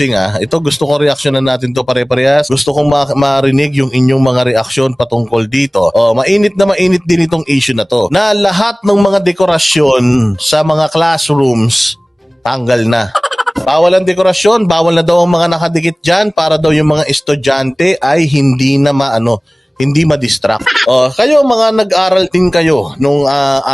Ting ah. Ito gusto ko reaksyonan natin to pare-parehas. Gusto kong ma- marinig yung inyong mga reaksyon patungkol dito. Oh, mainit na mainit din itong issue na to. Na lahat ng mga dekorasyon sa mga classrooms tanggal na. Bawal ang dekorasyon, bawal na daw ang mga nakadikit dyan para daw yung mga estudyante ay hindi na maano, hindi ma-distract. Oh, kayo mga nag-aral din kayo nung ah,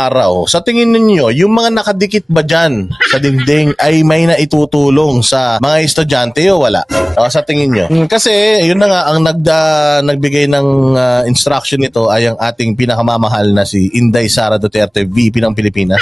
araw. Sa tingin ninyo, yung mga nakadikit ba dyan sa dingding ay may naitutulong sa mga estudyante o wala? Oh, sa tingin nyo? Hmm, kasi yun na nga ang nag, ah, nagbigay ng ah, instruction nito ay ang ating pinakamamahal na si Inday Sara Duterte, VP ng Pilipinas.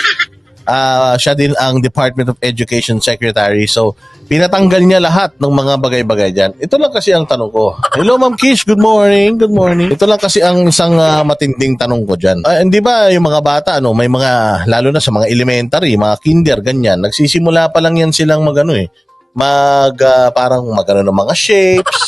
Ah, siya din ang Department of Education Secretary. So, pinatanggal niya lahat ng mga bagay-bagay dyan. Ito lang kasi ang tanong ko. Hello, Ma'am Kish. Good morning. Good morning. Ito lang kasi ang isang ah, matinding tanong ko dyan. Ah, hindi ba yung mga bata, ano, may mga, lalo na sa mga elementary, mga kinder, ganyan, nagsisimula pa lang yan silang magano eh, mag, ah, parang magano ng mga shapes,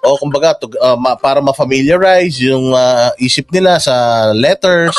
o kumbaga to, ah, ma- para ma-familiarize yung ah, isip nila sa letters.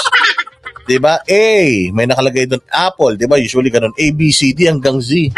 'Di ba? A, may nakalagay doon apple, 'di ba? Usually ganun A B C D hanggang Z.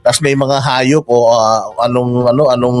Tapos may mga hayop o ah, anong ano anong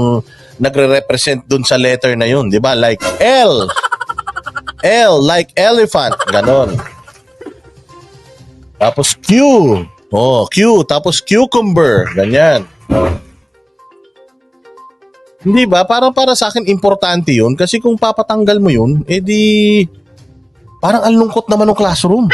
nagre-represent doon sa letter na 'yun, 'di ba? Like L. L like elephant, ganon. Tapos Q. Oh, Q, tapos cucumber, ganyan. Hindi ba? Parang para sa akin importante 'yun kasi kung papatanggal mo 'yun, edi parang ang lungkot naman ng classroom.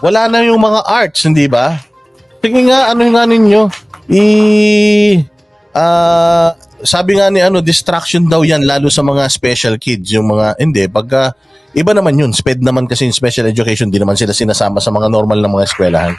Wala na yung mga arts, hindi ba? Sige nga, ano nga ninyo? I ah sabi nga ni ano distraction daw yan lalo sa mga special kids yung mga hindi pagka iba naman yun sped naman kasi yung special education di naman sila sinasama sa mga normal na mga eskwelahan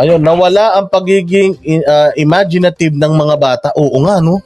ayun nawala ang pagiging ah, imaginative ng mga bata oo nga no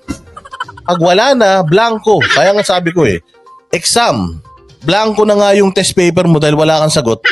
pag wala na blanco kaya nga sabi ko eh exam blanco na nga yung test paper mo dahil wala kang sagot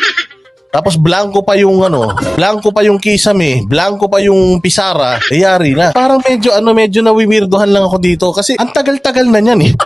tapos blanco pa yung ano, blanco pa yung kisame, blanco pa yung pisara, ayari na. Parang medyo ano, medyo nawiwirdohan lang ako dito kasi ang tagal-tagal na niyan eh.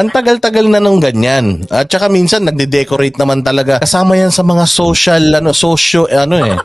Ang tagal-tagal na nung ganyan. At saka minsan nagde-decorate naman talaga. Kasama yan sa mga social ano, socio ano eh.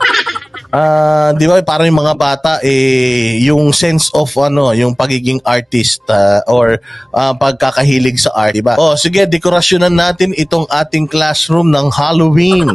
Ah, di ba parang yung mga bata eh yung sense of ano, yung pagiging artist ah, or ah, pagkakahilig sa art, di ba? Oh, sige, dekorasyonan natin itong ating classroom ng Halloween.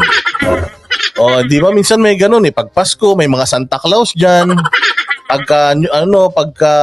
Oh, di ba minsan may ganun eh, pag Pasko may mga Santa Claus diyan. Pagka ano, pagka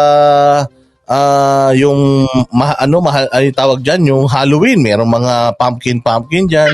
ah yung ma, ano mahal ay tawag diyan, yung Halloween, merong mga pumpkin pumpkin diyan.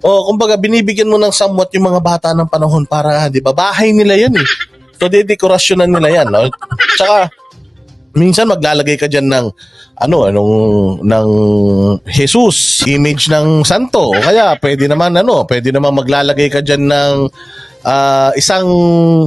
Oh, kumbaga binibigyan mo ng somewhat yung mga bata ng panahon para, 'di ba? Bahay nila 'yan eh. So dedekorasyonan nila 'yan, no? Tsaka minsan maglalagay ka diyan ng ano, anong ng Jesus, image ng santo. O kaya pwede naman ano, pwede naman maglalagay ka diyan ng ah, isang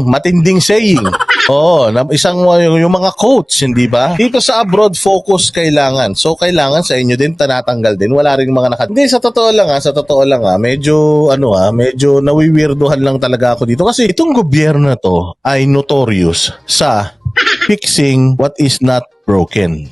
matinding saying. Oo, na, isang yung, yung mga quotes, hindi ba? Dito sa abroad, focus kailangan. So, kailangan sa inyo din, tanatanggal din. Wala rin mga naka... Hindi, sa totoo lang ha, sa totoo lang ha, medyo, ano ha, medyo nawiwirduhan lang talaga ako dito. Kasi itong gobyerno na to ay notorious sa fixing what is not broken.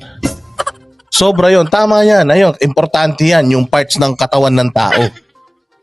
Sobra yon Tama yan. Ayun, importante yan. Yung parts ng katawan ng tao.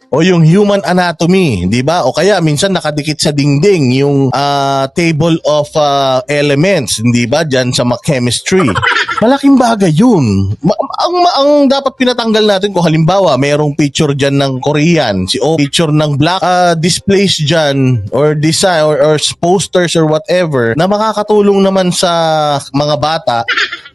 O yung human anatomy, di ba? O kaya minsan nakadikit sa dingding yung ah, table of ah, elements, di ba? Diyan sa chemistry. Malaking bagay yun. Ma- ang, ang dapat pinatanggal natin kung halimbawa mayroong picture diyan ng Korean, si o picture ng black ah, displays diyan or design or, or posters or whatever na makakatulong naman sa mga bata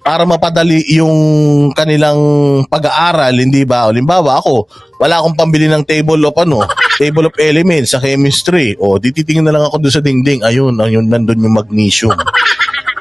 para mapadali yung kanilang pag-aaral, hindi ba? Halimbawa ako, wala akong pambili ng table of ano, table of elements sa chemistry. O, di titingin na lang ako doon sa dingding. Ayun, ayun, nandun yung magnesium.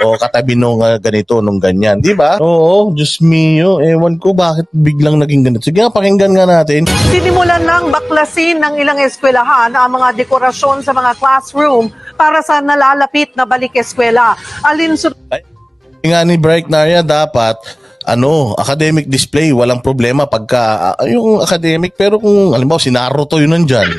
O, katabi nung ah, ganito, nung ganyan. Di ba? Oo, just mio. Ewan ko bakit biglang naging ganito. Sige nga, pakinggan nga natin. Sinimulan ng baklasin ng ilang eskwelahan ang mga dekorasyon sa mga classroom para sa nalalapit na balik eskwela. Alinsunod Yung nga ni Bright Naria, dapat ano, academic display, walang problema pagka ah, yung academic pero kung halimbawa si Naruto yun nandyan.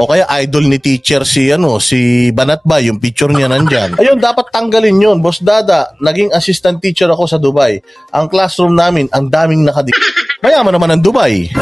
O kaya idol ni teacher si ano, si Banat ba, yung picture niya nandyan. Ayun, dapat tanggalin yun. Boss Dada, naging assistant teacher ako sa Dubai. Ang classroom namin, ang daming nakadikit. Mayaman naman ang Dubai.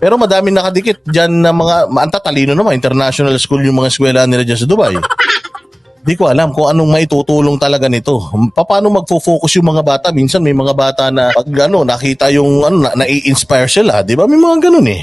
Pero madaming nakadikit dyan na mga, ang tatalino naman, international school yung mga eskwela nila dyan sa Dubai. Di ko alam kung anong maitutulong talaga nito. Pa- Paano magfo-focus yung mga bata? Minsan may mga bata na pag ano, nakita yung ano, na, nai-inspire sila. Di ba? May mga ganun eh.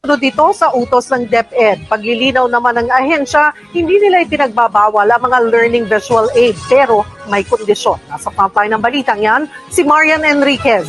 Pero dito sa utos ng DepEd, paglilinaw naman ng ahensya, hindi nila ipinagbabawal ang mga learning visual aid pero may kondisyon. Nasa frontline ng balitang yan, si Marian Enriquez.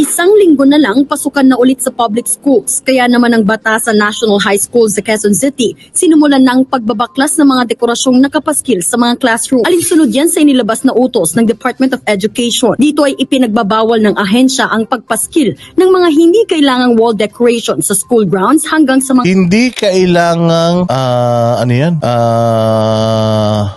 Isang linggo na lang pasukan na ulit sa public schools. Kaya naman ang bata sa National High School sa Quezon City, sinimulan ng pagbabaklas ng mga dekorasyong nakapaskil sa mga classroom. Alinsunod yan sa inilabas na utos ng Department of Education. Dito ay ipinagbabawal ng ahensya ang pagpaskil ng mga hindi kailangang wall decoration sa school grounds hanggang sa mga Hindi kailangang ah, ano yan? Ah,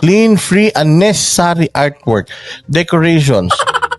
clean, free, unnecessary artwork, decorations,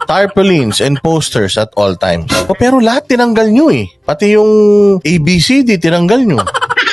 tarpaulins, and posters at all times. O, pero lahat tinanggal nyo eh. Pati yung ABCD tinanggal nyo.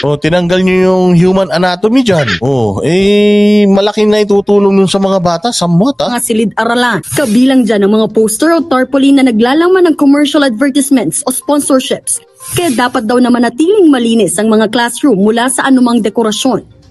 O, tinanggal nyo yung human anatomy dyan. O, eh, malaking na itutulong yun sa mga bata. Somewhat, ah. mga silid-aralan. Kabilang dyan ang mga poster o tarpaulin na naglalaman ng commercial advertisements o sponsorships. Kaya dapat daw na manatiling malinis ang mga classroom mula sa anumang dekorasyon.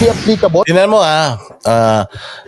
Be applicable Tingnan mo ah, ah,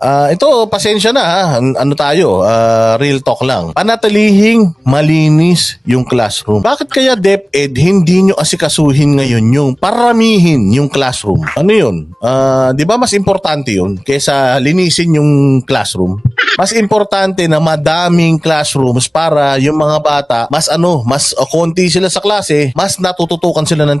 ah, ito pasensya na ha. An- Ano tayo? Ah, real talk lang. Panatilihing malinis yung classroom. Bakit kaya DepEd hindi nyo asikasuhin ngayon yung paramihin yung classroom? Ano yun? Ah, 'di ba mas importante yun kaysa linisin yung classroom? Mas importante na madaming classrooms para yung mga bata mas ano, mas uh, konti sila sa klase, mas natututukan sila ng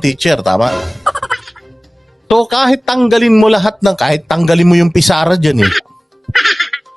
teacher, tama? So kahit tanggalin mo lahat ng kahit tanggalin mo yung pisara diyan eh.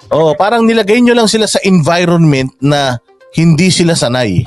Oh, parang nilagay nyo lang sila sa environment na hindi sila sanay.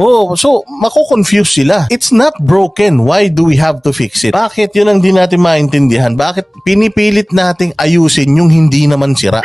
Oh, so mako-confuse sila. It's not broken. Why do we have to fix it? Bakit yun ang di natin maintindihan? Bakit pinipilit nating ayusin yung hindi naman sira?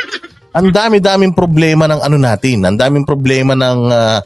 Ang dami-daming problema ng ano natin. Ang daming problema ng ah,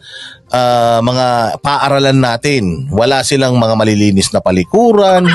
ah, mga paaralan natin. Wala silang mga malilinis na palikuran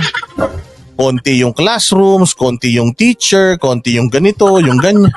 konti yung classrooms, konti yung teacher, konti yung ganito, yung ganyan.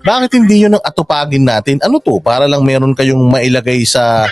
Bakit hindi yun ang atupagin natin? Ano to? Para lang meron kayong mailagay sa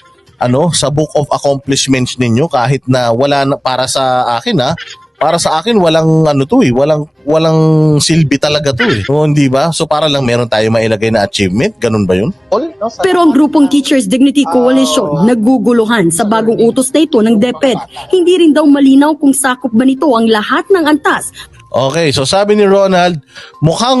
ano, sa book of accomplishments ninyo kahit na wala na para sa akin ha. Para sa akin walang ano to eh, walang walang silbi talaga to eh. O hindi ba? So para lang meron tayo mailagay na achievement, ganun ba yun? no, Pero ang grupong Teachers Dignity Coalition naguguluhan sa bagong utos na ito ng DepEd. Hindi rin daw malinaw kung sakop ba nito ang lahat ng antas Okay, so sabi ni Ronald, mukhang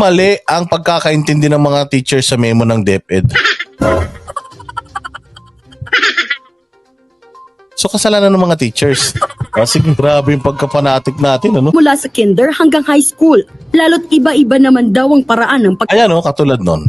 mali ang pagkakaintindi ng mga teachers sa memo ng DepEd. So kasalanan ng mga teachers. Ah, sige, grabe yung pagkapanatik natin, ano? mula sa kinder hanggang high school. Lalo't iba-iba naman daw ang paraan ng pag Ayan oh, katulad nun.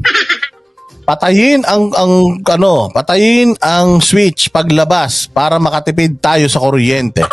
Patayin ang ang ano, patayin ang switch paglabas para makatipid tayo sa kuryente.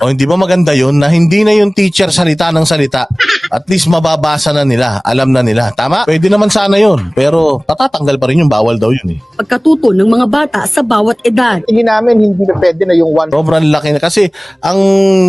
O hindi ba maganda yun na hindi na yung teacher salita ng salita. At least mababasa na nila, alam na nila. Tama? Pwede naman sana yun. Pero patatanggal pa rin yung bawal daw yun eh. pagkatuto ng mga bata sa bawat edad. tingin namin hindi na pwede na yung one Sobrang laki na. Kasi ang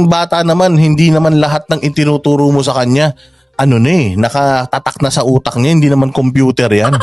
bata naman, hindi naman lahat ng itinuturo mo sa kanya, ano na eh, nakatatak na sa utak niya, hindi naman computer yan.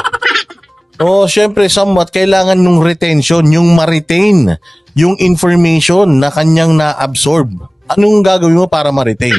O syempre, somewhat, kailangan yung retention, yung ma-retain, yung information na kanyang na-absorb. Anong gagawin mo para ma-retain?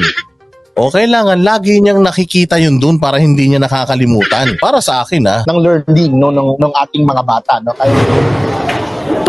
O kailangan lagi niyang nakikita yun dun para hindi niya nakakalimutan. Para sa akin ha, ng learning no ng, ng ating mga bata no kaya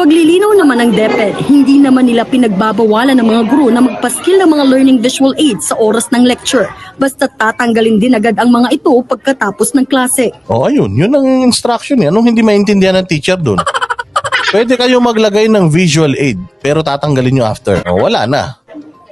Paglilinaw naman ng DepEd, hindi naman nila pinagbabawalan ng mga guro na magpaskil ng mga learning visual aids sa oras ng lecture. Basta tatanggalin din agad ang mga ito pagkatapos ng klase. O ayun, yun ang instruction eh. Anong hindi maintindihan ng teacher dun? Pwede kayo maglagay ng visual aid, pero tatanggalin nyo after. O, wala na.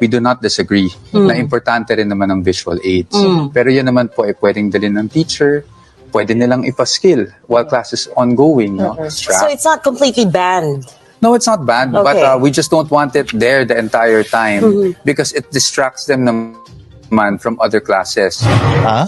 we do not disagree na importante rin naman ang visual aids. Pero yan naman po ay pwedeng dalhin ng teacher, pwede nilang ipa-skill while class is ongoing. No? So it's not completely banned. No, it's not bad, but Okay. uh, we just don't want it there the entire time because it distracts them naman from other classes. Ha?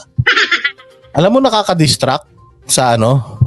Alam mo nakaka-distract sa ano?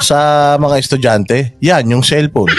sa mga estudyante? Yan, yung cellphone.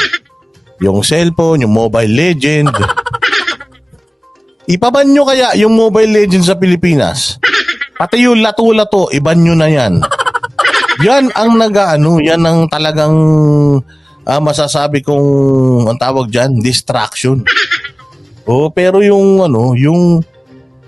Yung cellphone, yung mobile legend. Ipaban nyo kaya yung mobile legend sa Pilipinas. Pati yung lato-lato, iban nyo na yan. Yan ang nag-ano, yan ang talagang ah, masasabi kong ang tawag dyan, distraction. Oh, pero yung ano, yung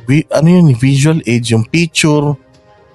vi- ano yun, visual aids, yung picture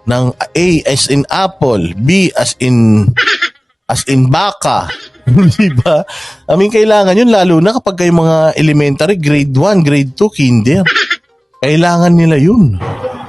ng A as in apple, B as in as in baka. Di ba? I mean, kailangan yun lalo na kapag kayo mga elementary, grade 1, grade 2, kinder. Kailangan nila yun.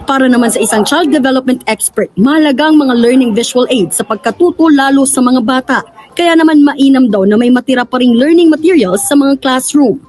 Para naman sa isang child development expert, mahalagang mga learning visual aids sa pagkatuto lalo sa mga bata. Kaya naman mainam daw na may matira pa ring learning materials sa mga classroom.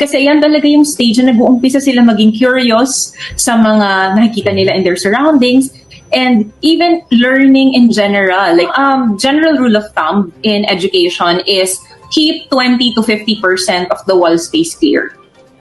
Kasi yan talaga yung stage na nag-uumpisa sila maging curious sa mga nakikita nila in their surroundings and even learning in general. Like um general rule of thumb in education is keep 20 to 50% of the wall space clear.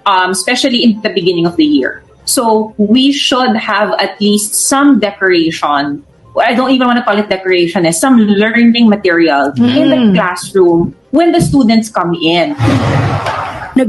Um, especially in the beginning of the year. So we should have at least some decoration. I don't even want to call it decoration, eh, some learning material in the classroom when the students come in.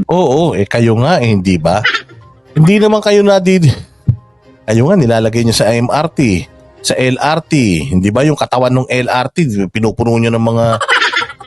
Oo, eh kayo nga eh, hindi ba? hindi naman kayo na did. Kayo nga nilalagay niyo sa MRT, sa LRT, hindi ba yung katawan ng LRT pinupuno niyo ng mga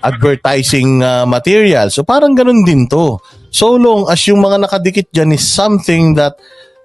advertising uh, material. So parang ganun din to. So long as yung mga nakadikit dyan is something that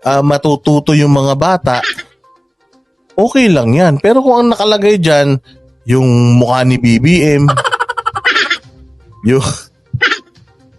uh, matututo yung mga bata, okay lang yan. Pero kung ang nakalagay dyan, yung mukha ni BBM, yung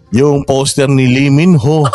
yung poster ni Lee Min Ho.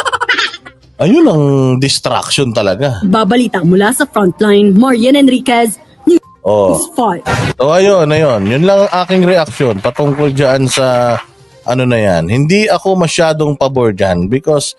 Ayun ang distraction talaga. Babalita mula sa frontline, Marian Enriquez, News Oh. 5. So ayun, ayun. Yun lang ang aking reaksyon patungkol dyan sa ano na yan. Hindi ako masyadong pabor dyan because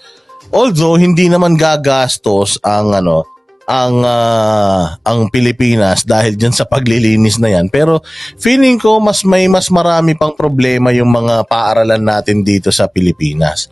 although hindi naman gagastos ang ano ang ah, ang Pilipinas dahil dyan sa paglilinis na yan. Pero feeling ko mas may mas marami pang problema yung mga paaralan natin dito sa Pilipinas.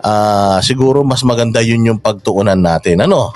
Ah, siguro mas maganda yun yung pagtuunan natin. Ano?